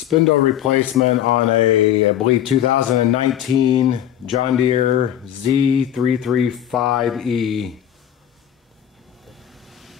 spindle replacement on a, I believe, 2019 John Deere Z335E.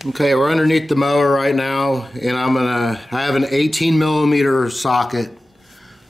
Okay, we're underneath the mower right now, and I'm gonna, I have an 18 millimeter socket.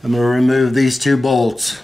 I'm gonna remove these two bolts,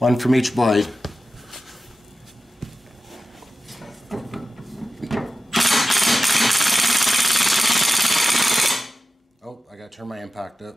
one from each blade. Oh, I gotta turn my impact up.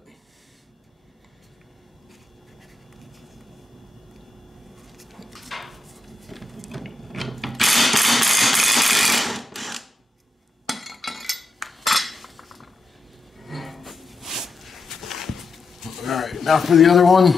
All right, now for the other one.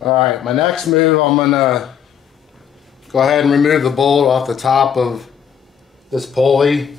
All right, my next move, I'm gonna go ahead and remove the bolt off the top of this pulley.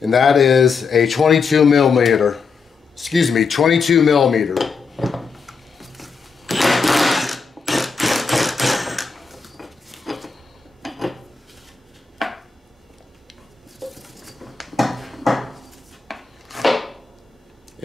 And that is a 22 millimeter, excuse me, 22 millimeter.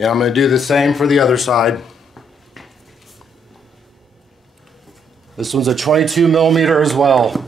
Yeah, I'm gonna do the same for the other side. This one's a 22 millimeter as well.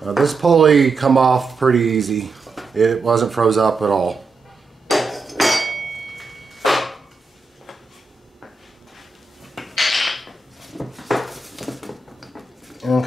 Now this pulley come off pretty easy. It wasn't froze up at all.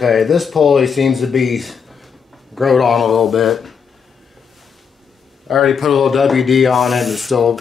Okay, this pulley seems to be growed on a little bit. I already put a little WD on it and it's still,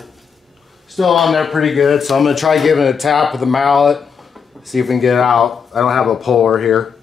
still on there pretty good. So I'm gonna try giving it a tap with a mallet, see if we can get it out. I don't have a puller here.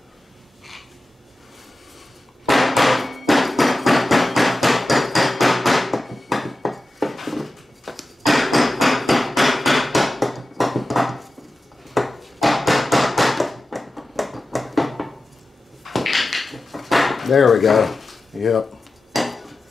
There we go. Yep.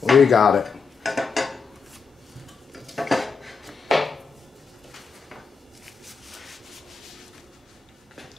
We got it.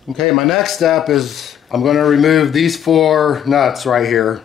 Okay, my next step is I'm going to remove these four nuts right here.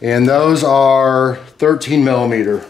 And those are 13 millimeter.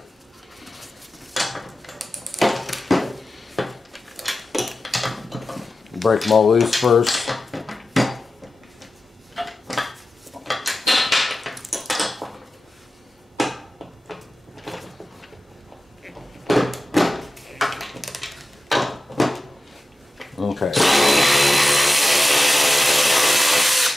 Break them all loose first. Okay.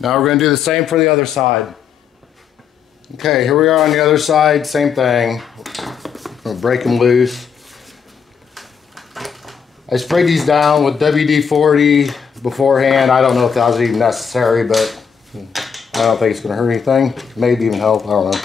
Now we're going to do the same for the other side. Okay, here we are on the other side, same thing. To break them loose. I sprayed these down with WD-40 beforehand. I don't know if that was even necessary, but I don't think it's going to hurt anything. Maybe even help, I don't know.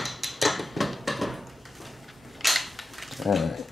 Alright.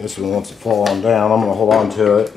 This one wants to fall on down. I'm going to hold on to it.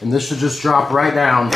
And this should just drop right down.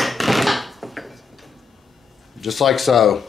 just like so.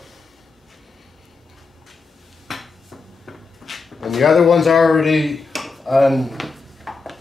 And the other one's already, um,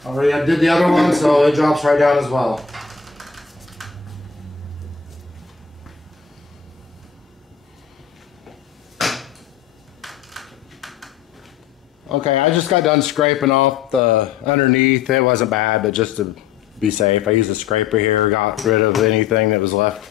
already I did the other one, so it drops right down as well. Okay, I just got done scraping off the underneath. It wasn't bad, but just to be safe, I used a scraper here, got rid of anything that was left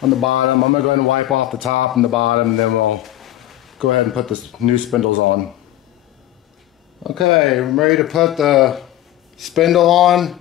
on the bottom. I'm gonna go ahead and wipe off the top and the bottom, and then we'll go ahead and put the new spindles on. Okay, I'm ready to put the spindle on.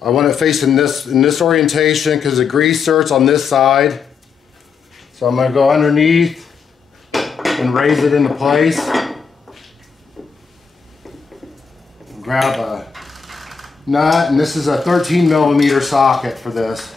I want it facing this in this orientation because the greaser on this side. So I'm gonna go underneath and raise it into place. Grab a nut, and this is a 13 millimeter socket for this.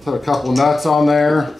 Put a couple nuts on there.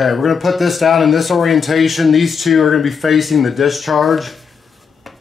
Okay, we're gonna put this down in this orientation. These two are gonna be facing the discharge.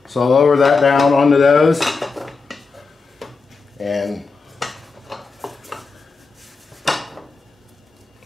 So I'll lower that down onto those. And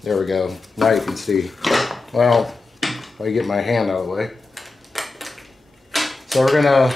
there we go. Now you can see. Well, I get my hand out of the way. So we're gonna,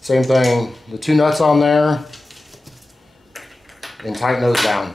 same thing, the two nuts on there and tighten those down.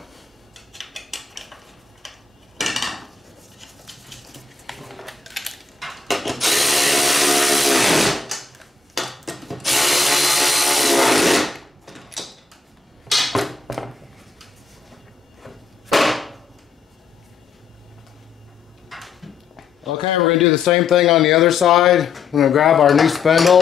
Okay, we're gonna do the same thing on the other side. We're gonna grab our new spindle.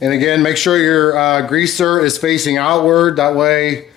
And again, make sure your uh, greaser is facing outward. That way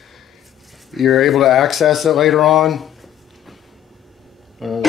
you're able to access it later on. Uh,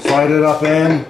slide it up in.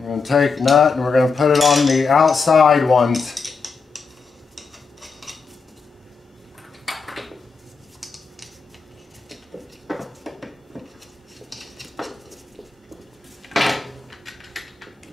We're gonna take nut and we're gonna put it on the outside ones.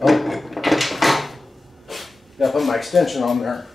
Oh. Gotta put my extension on there.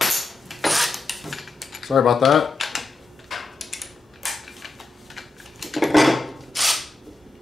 Sorry about that.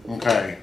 Okay.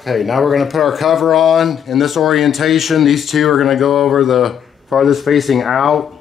Okay, now we're to put our cover on in this orientation. These two are to go over the farthest facing out.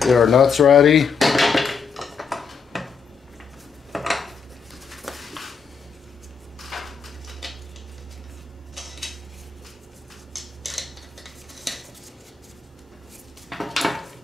Get our nuts ready.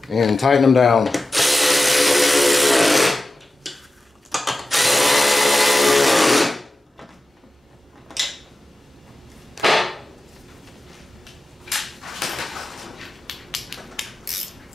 And tighten them down.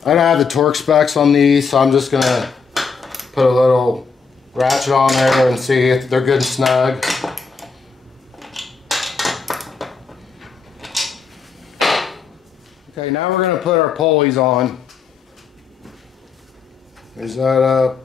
I don't have the torque specs on these, so I'm just gonna put a little ratchet on there and see if they're good and snug. Okay, now we're gonna put our pulleys on. Raise that up.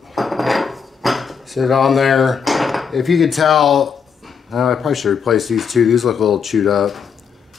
Sit on there. If you could tell, uh, I probably should replace these two. These look a little chewed up.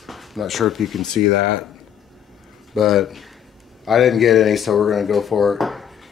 I'm not sure if you can see that, but I didn't get any, so we're gonna go for it.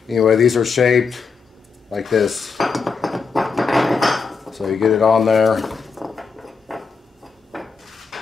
Anyway, these are shaped like this. So you get it on there.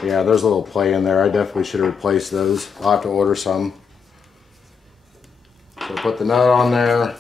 Yeah, there's a little play in there. I definitely should have replaced those. I'll have to order some. So put the nut on there.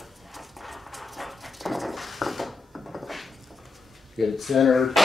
Get it centered.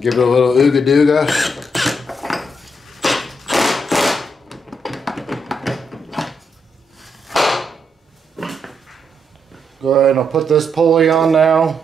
Give it a little ooga dooga. Go ahead and I'll put this pulley on now.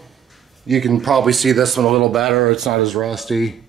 You can probably see this one a little better. It's not as rusty.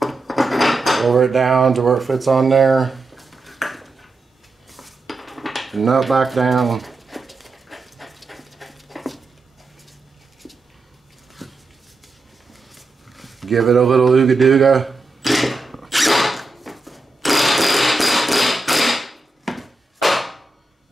Lower it down to where it fits on there. Nut back down. Give it a little ooga dooga.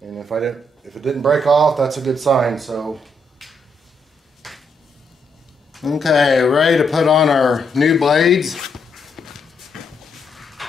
And if I didn't, if it didn't break off, that's a good sign, so. Okay, ready to put on our new blades.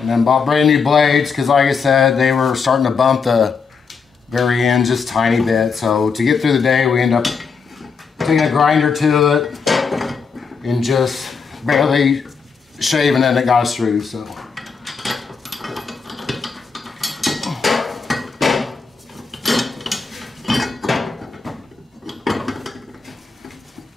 And then bought brand new blades, because like I said, they were starting to bump the very end just tiny bit. So to get through the day, we end up taking a grinder to it and just barely shaving it and it got us through, so.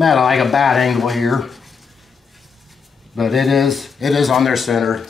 At like a bad angle here. But it is, it is on their center.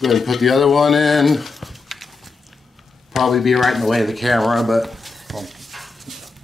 Go ahead and put the other one in. Probably be right in the way of the camera, but I'll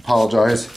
apologize.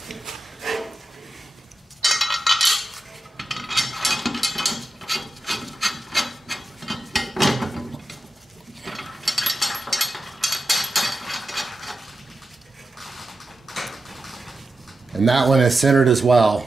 And that one is centered as well.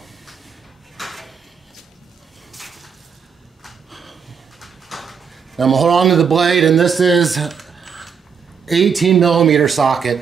I'm gonna hold on to the blade and this is 18 millimeter socket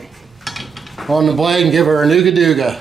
on the blade and give her a nooga dooga.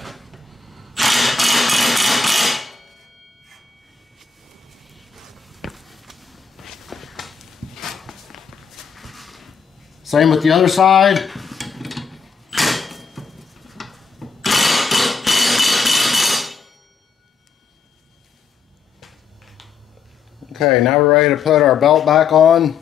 Same with the other side. Now we're ready to put our belt back on.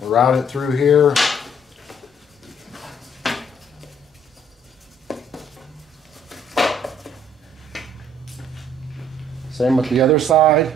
route it through here. Same with the other side.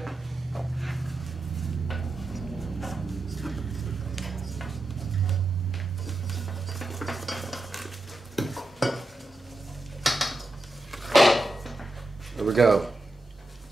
There we go.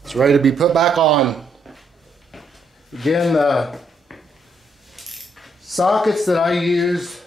It's ready to be put back on. Again, the sockets that I use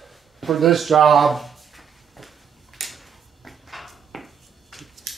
for this job,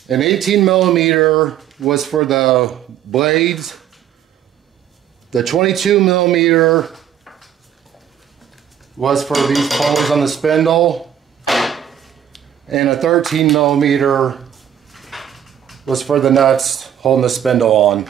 an 18 millimeter was for the blades. The 22 millimeter was for these pulleys on the spindle. And a 13 millimeter was for the nuts holding the spindle on.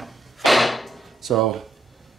So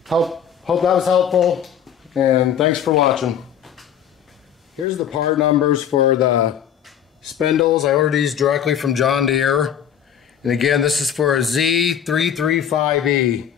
hope, hope that was helpful and thanks for watching. Here's the part numbers for the spindles. I ordered these directly from John Deere. And again, this is for a Z335E.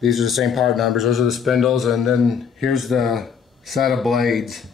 These are the same part numbers. Those are the spindles. And then here's the set of blades.